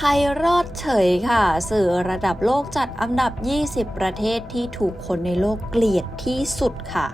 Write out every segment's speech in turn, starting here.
ทยรอดเฉยค่ะ สื่อระดับโลกจัดอันดับ 20 ประเทศที่ถูกคนในโลกเกลียดที่สุดค่ะ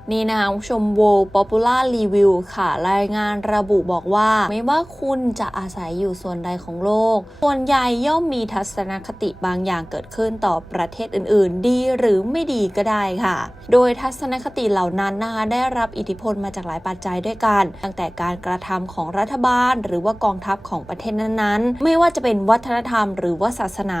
นี่นะคะคุณผู้ชม World Popular Review ค่ะ รายงานระบุบอกว่า ไม่ว่าคุณจะอาศัยอยู่ส่วนใดของโลก ส่วนใหญ่ย่อมมีทัศนคติบางอย่างเกิดขึ้นต่อประเทศอื่น ๆ ดีหรือไม่ดีก็ได้ค่ะ โดยทัศนคติเหล่านั้นนะคะได้รับอิทธิพลมาจากหลายปัจจัยด้วยกัน ตั้งแต่การกระทำของรัฐบาล หรือว่ากองทัพของประเทศนั้น ๆ ไม่ว่าจะเป็นวัฒนธรรม หรือว่าศาสนา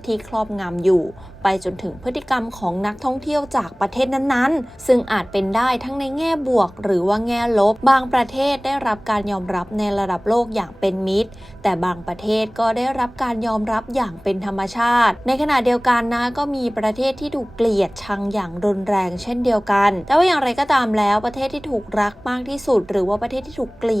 ที่ครอบงำอยู่ ไปจนถึงพฤติกรรมของนักท่องเที่ยวจากประเทศนั้น ๆ ซึ่งอาจเป็นได้ได้ทั้งในแง่บวก หรือว่าแง่ลบ บางประเทศได้รับการยอมรับในระดับโลกอย่างเป็นมิตร แต่บางประเทศก็ได้รับการยอมรับอย่างเป็นธรรมชาติ ในขณะเดียวกันนะก็มีประเทศที่ถูกเกลียดชังอย่างรุนแรงเช่นเดียวกัน แต่ว่าอย่างไรก็ตามแล้วประเทศที่ถูกรักมากที่สุด หรือว่าประเทศที่ถูกเกลี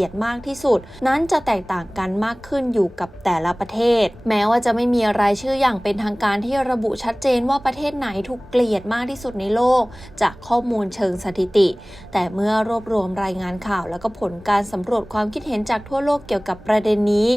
ยดมากที่สุด นั้นจะแตกต่างกันมากขึ้นอยู่กับแต่ละประเทศ แม้ว่าจะไม่มีรายชื่ออย่างเป็นทางการที่ระบุชัดเจนว่าประเทศไหนถูกเกลียดมากที่สุดในโลก จากข้อมูลเชิงสถิติ แต่เมื่อรวบรวมรายงานข่าว แล้วก็ผลการสำรวจความคิดเห็นจากทั่วโลกเกี่ยวกับประเด็นนี้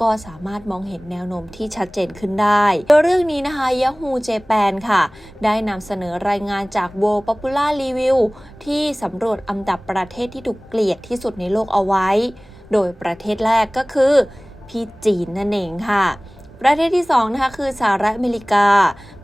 ก็สามารถมองเห็นแนวโน้มที่ชัดเจนขึ้นได้โดยเรื่องนี้นะคะ Yahoo Japan ค่ะ ได้นำเสนอรายงานจาก World Popular Review ที่สำรวจอันดับประเทศที่ถูกเกลียดที่สุดในโลกเอาไว้ โดยประเทศแรกก็คือ พี่จีนนั่นเองค่ะ ประเทศที่ 2 นะคะ คือสหรัฐอเมริกา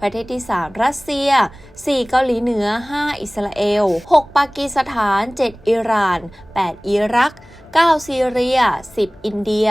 ประเทศที่ 3 รัสเซีย 4 เกาหลีเหนือ 5 อิสราเอล 6 ปากีสถาน 7 อิหร่าน 8 อิรัก 9 ซีเรีย 10 อินเดีย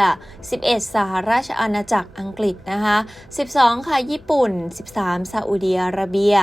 11 สหราชอาณาจักรอังกฤษนะคะ 12 ค่ะ ญี่ปุ่น 13 ซาอุดิอาระเบีย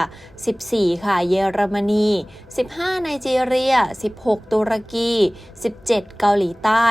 14 ค่ะ เยอรมนี 15 ไนจีเรีย 16 ตุรกี 17 เกาหลีใต้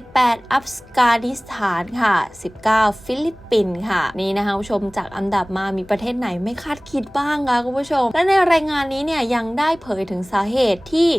18 อัฟกานิสถานค่ะ 19 ฟิลิปปินส์ค่ะ นี่นะคะผู้ชมจากอันดับมามีประเทศไหนไม่คาดคิดบ้างคะคุณผู้ชม และในรายงานนี้เนี่ยยังได้เผยถึงสาเหตุที่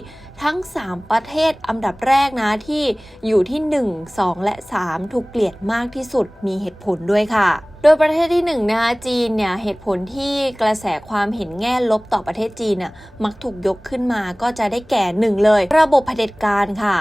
ทั้ง 3 ประเทศอันดับแรกนะที่อยู่ที่ 1 2 และ 3 ถูกเกลียดมากที่สุดมีเหตุผลด้วยค่ะ โดยประเทศที่1นงนะคะจีนเนี่ยเหตุผลที่กระแสความเห็นแง่ลบต่อประเทศจีนน่ะมักถูกยกขึ้นมาก็จะได้แก่หนึ่งเลย ระบบเผด็จการค่ะ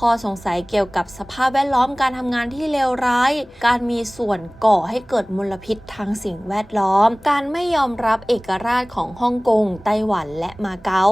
ข้อสงสัยเกี่ยวกับสภาพแวดล้อมการทำงานที่เลวร้าย การมีส่วนก่อให้เกิดมลพิษทางสิ่งแวดล้อม การไม่ยอมรับเอกราชของฮ่องกงไต้หวันและมาเก๊า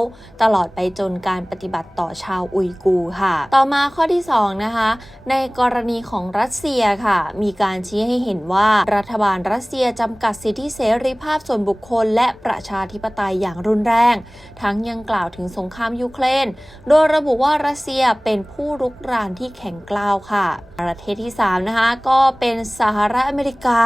ตลอดไปจนการปฏิบัติต่อชาวอุยกูร์ค่ะ ต่อมาข้อที่2นะคะในกรณีของรัสเซียค่ะ มีการชี้ให้เห็นว่ารัฐบาลรัสเซียจำกัดสิทธิเสรีภาพส่วนบุคคล และประชาธิปไตยอย่างรุนแรง ทั้งยังกล่าวถึงสงครามยูเครน โดยระบุว่ารัสเซียเป็นผู้รุกรานที่แข็งกล้าวค่ะ ประเทศที่ 3 นะคะ ก็เป็นสหรัฐอเมริกา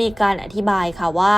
มีการอธิบายค่ะว่า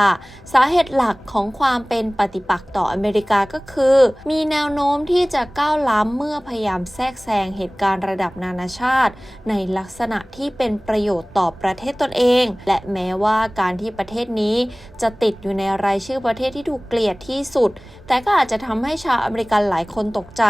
สาเหตุหลักของความเป็นปฏิปักษ์ต่ออเมริกาก็คือ มีแนวโน้มที่จะก้าวล้ำเมื่อพยายามแทรกแซงเหตุการณ์ระดับนานาชาติ ในลักษณะที่เป็นประโยชน์ต่อประเทศตนเอง และแม้ว่าการที่ประเทศนี้จะติดอยู่ในรายชื่อประเทศที่ถูกเกลียดที่สุด แต่ก็อาจจะทำให้ชาวอเมริกันหลายคนตกใจ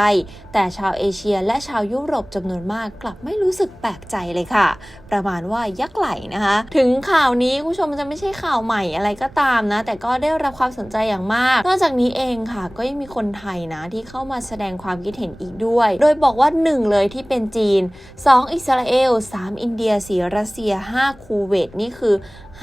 แต่ชาวเอเชียและชาวยุโรปจำนวนมากกลับไม่รู้สึกแปลกใจเลยค่ะ ประมาณว่ายักไหลนะคะ ถึงข่าวนี้คุณผู้ชมจะไม่ใช่ข่าวใหม่อะไรก็ตามนะ แต่ก็ได้รับความสนใจอย่างมาก นอกจากนี้เองค่ะ ก็ยังมีคนไทยนะที่เข้ามาแสดงความคิดเห็นอีกด้วย โดยบอกว่า 1 เลยที่เป็นจีน 2 อิสราเอล 3 อินเดีย 4 รัสเซีย 5 คูเวตนี่คือ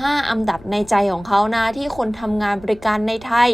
5 อันดับในใจของเขานะ ที่คนทำงานบริการในไทย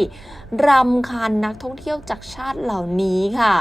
รำคาญนักท่องเที่ยวจากชาติเหล่านี้ค่ะ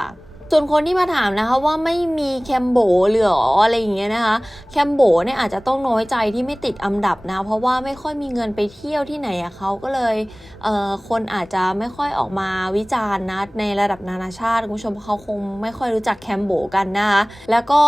ส่วนคนที่มาถามนะคะว่าไม่มีแคมโบหรืออะไรอย่างเงี้ยนะคะ แคมโบเนี่ยอาจจะต้องน้อยใจที่ไม่ติดอันดับนะ เพราะว่าไม่ค่อยมีเงินไปเที่ยวที่ไหนอะเขาก็เลยเอ่อคนอาจจะไม่ค่อยออกมาวิจารณ์นะในระดับนานาชาติคุณผู้ชมเขาคงไม่ค่อยรู้จักแคมโบกันนะคะแล้วก็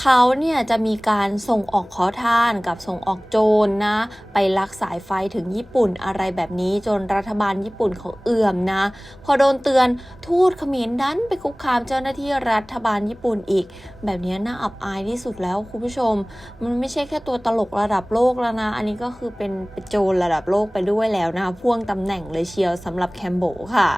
เขาเนี่ยจะมีการส่งออกขอทานกับส่งออกโจรนะไปลักสายไฟถึงญี่ปุ่นอะไรแบบนี้จนรัฐบาลญี่ปุ่นเขาเอื่อมนะ พอโดนเตือนทูตเขมรดันไปคุกคามเจ้าหน้าที่รัฐบาลญี่ปุ่นอีก แบบนี้น่าอับอายที่สุดแล้วคุณผู้ชม มันไม่ใช่แค่ตัวตลกระดับโลกแล้วนะ อันนี้ก็คือเป็นเป็นโจรระดับโลกไปด้วยแล้วนะคะพ่วงตำแหน่งเลยเชียวสำหรับแคมโบค่ะ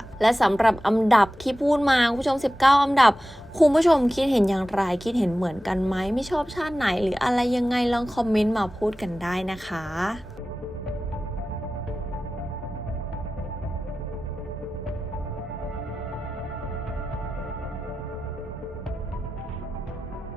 และสำหรับอันดับที่พูดมาคุณผู้ชม 19 อันดับคุณผู้ชมคิดเห็นอย่างไรคิดเห็นเหมือนกันไหมไม่ชอบชาติไหน หรืออะไรยังไงลองคอมเมนต์มาพูดกันได้นะคะ